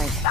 inside.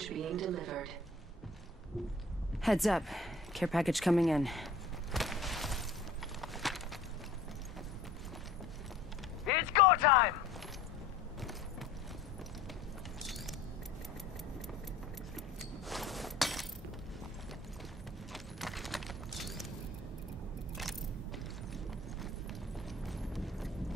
Package being delivered. Heads up. Care package coming in. It's go time!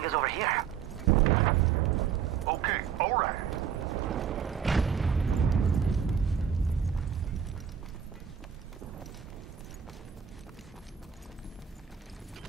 Think is over here? Okay, all right.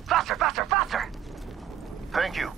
Faster, faster, faster! Thank you.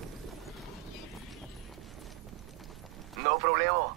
No problemo.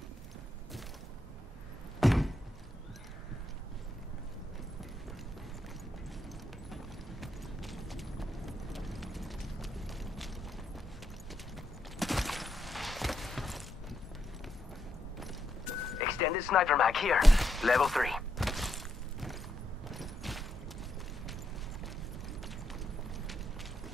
Sniper mag here. Level 3.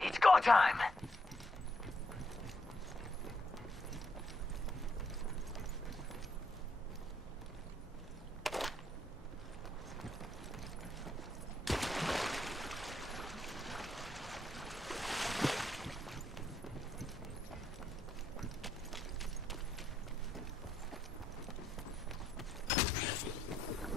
It's go time!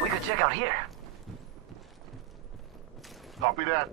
We could check out here. Copy that.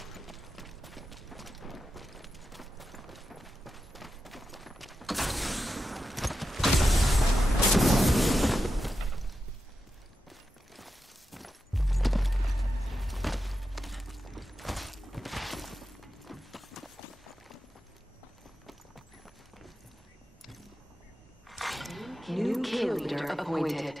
New kill leader appointed.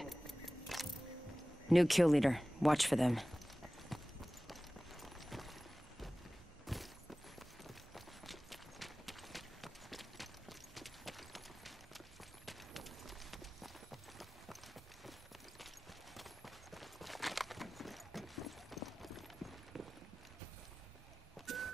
New kill leader. Watch for them.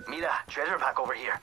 Mira, treasure pack over here.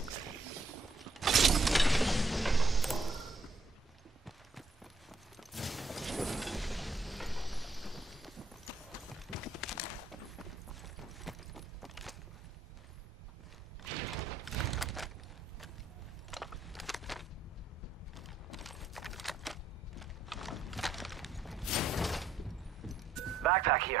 Backpack here.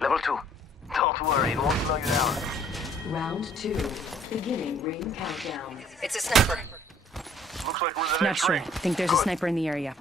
Level 2. Don't worry, it won't slow you down. Round two. Beginning ring countdown. It's a sniper. Looks like we're the Not next sure. ring. Think there's a sniper in the area.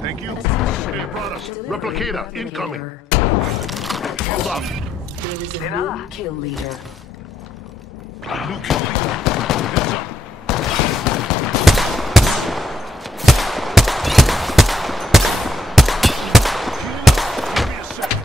Thank you. Hey, Prada. Replicator, incoming. Hold up. There is a new kill leader. New kill leader. Heads up. Give me a second.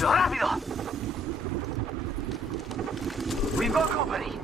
¡Rápido, rápido! We've got company.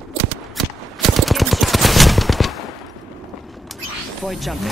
Void jumping.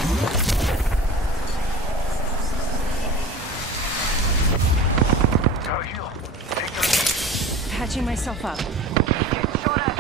Gotta heal. Take that. Patching myself up. Get shot at.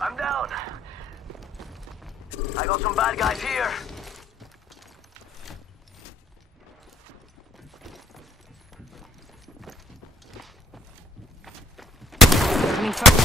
I'm down. I got some bad guys here. Coming forward.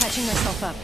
Patching myself up.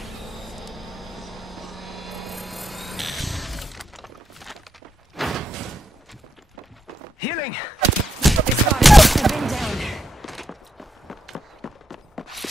Healing. They spotted. I've been down.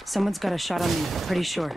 Someone's got a shot on me. Pretty sure.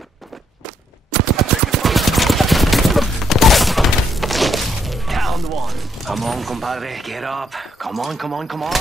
Down one. Come on, compadre. Get up. Come on, come on, come on.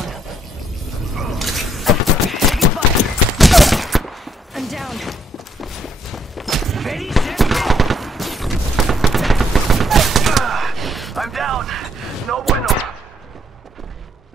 I'm down. Ready, set, go. Ah, I'm down. No bueno.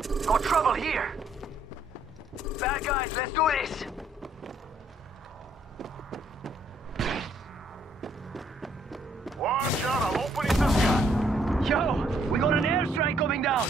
Got trouble here. Bad guys, let's do this. Watch out, I'm opening the sky. Yo, we got an airstrike coming down.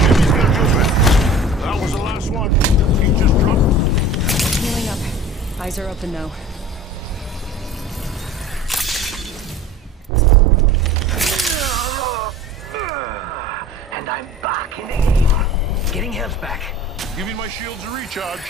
Jimmy's gonna do it. That was the last one. He just dropped. Healing up. Eyes are open though. Getting health back. Giving my shields a recharge.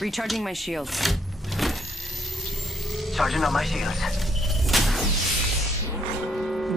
Recharging my shields. Charging up my shields.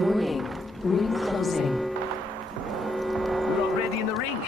Warning. Ring closing. We're already in the ring.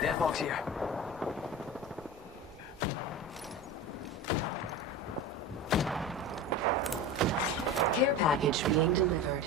Death box here. Care package being delivered.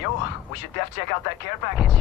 Yo, we should def check out that care package.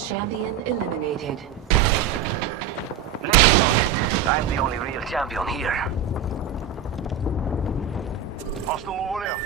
Champion eliminated. Let's be honest, I'm the only real champion here. Hostile over there.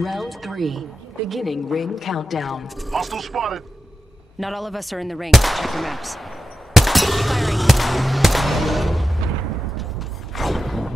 Round three. Beginning ring countdown. Hostile spotted. Not all of us are in the ring. Check your maps. Firing.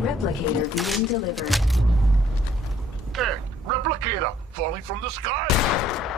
Replicator being delivered. Hey, replicator falling from the sky.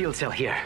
Shield cell here.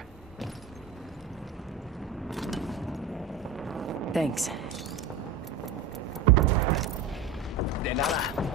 Thanks. De nada.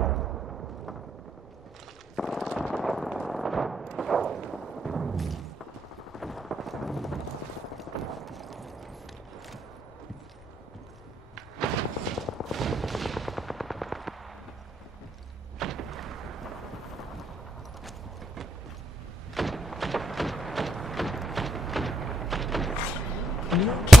New kill.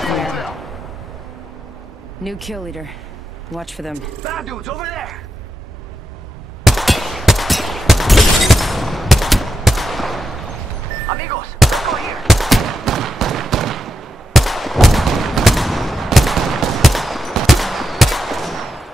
Clear. New kill leader. Watch for them. Bad dudes over there. Amigos, let's go here.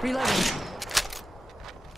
Reloading.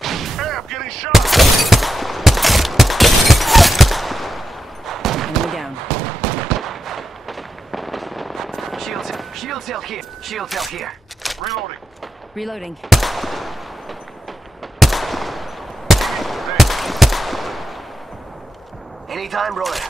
Hey, I'm getting shot. Enemy down. Shield cell, shield cell here. Shield cell here. Reloading. Reloading. Anytime, brother.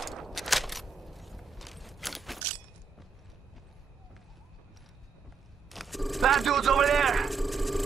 Bad dudes over there.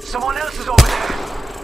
Someone else is over there.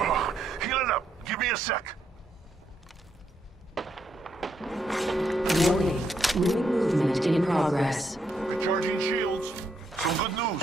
Uh, healing up. Give me a sec. Warning. Ring movement in progress.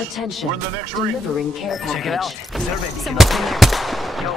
Attention. We're in the next ring. Delivering care Check it out. package. Survey Someone's up been there. there. Yo,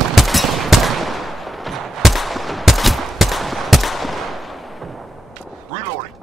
Reloading.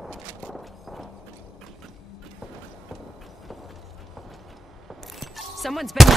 Someone's been there.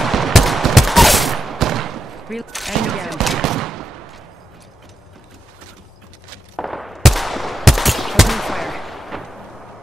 Re enemy down. Opening fire.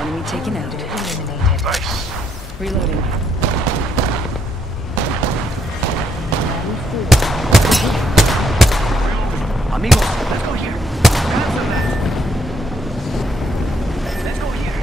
Enemy taken out. Eliminated. Nice. Reloading. Amigos, let's go here. Grab some of that. Let's go here.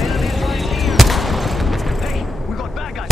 Enemy right here. Hey, we got bad guys.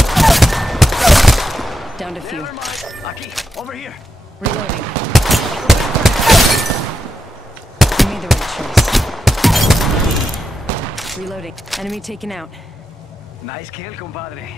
Down to few. Never mind. Aquí, over here. Reloading. You made the right choice. Reloading. Enemy taken out. Nice kill, compadre.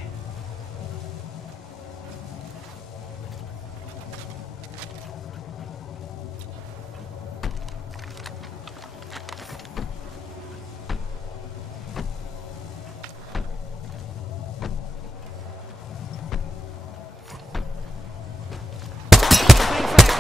Opening fire.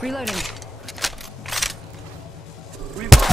Reloading. We've got,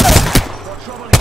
got trouble here.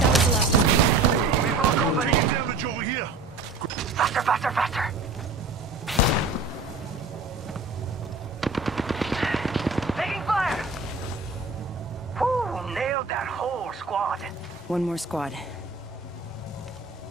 That was the last one. We've got company. Taking damage over here. Faster, faster, faster. Taking fire. Whew, nailed that whole squad. One more squad.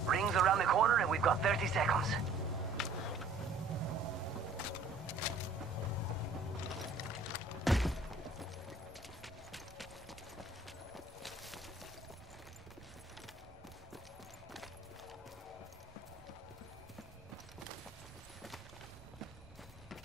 Rings around the corner and we've got 30 seconds.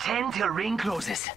Ten till ring closes.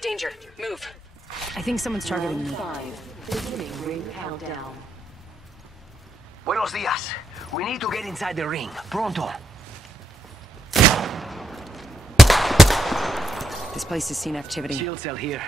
Danger. Move. I think someone's targeting me. five. Beginning ring countdown. Buenos días. We need to get inside the ring. Pronto. This place has seen activity. Shield cell here.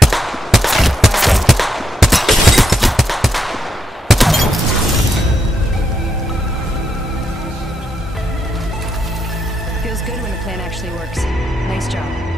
Feels good when the plan actually works. Nice job.